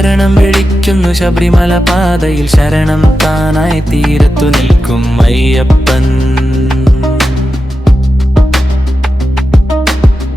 ശരണം വിളിക്കുന്നു ശബരിമല പാതയിൽ. ശരണം താനായി തീരത്തു നിൽക്കും അയ്യപ്പൻ.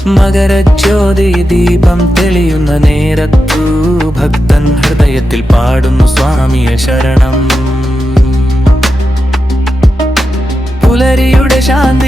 മകരജ്യോതി ദീപം തെളിയുന്ന നേരത്തു ഭക്തൻ ഹൃദയത്തിൽ പാടുന്നു സ്വാമിയെ ശരണം. പുലരിയുടെ ശാന്തിയിൽ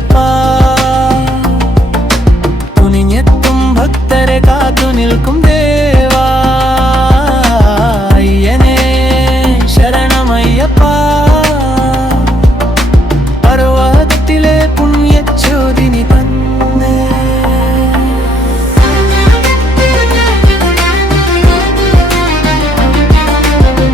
ശരണമയ്യപ്പ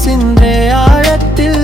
മനസ്സിന്റെ ആഴത്തിൽ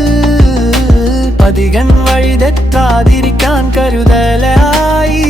പതികൻ വഴിതെറ്റാതിരിക്കാൻ കരുതലായി.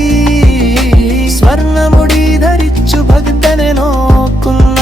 സ്വർണമുടി ധരിച്ചു ഭക്തനെ നോക്കുന്ന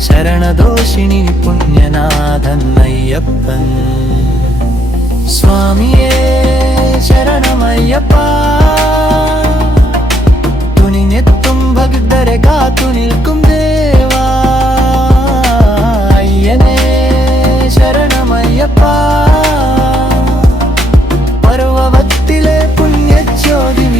ശരണദോഷിണി പുണ്യനാഥൻ അയ്യപ്പൻ. സ്വാമിയേ ശരണമയ്യപ്പ.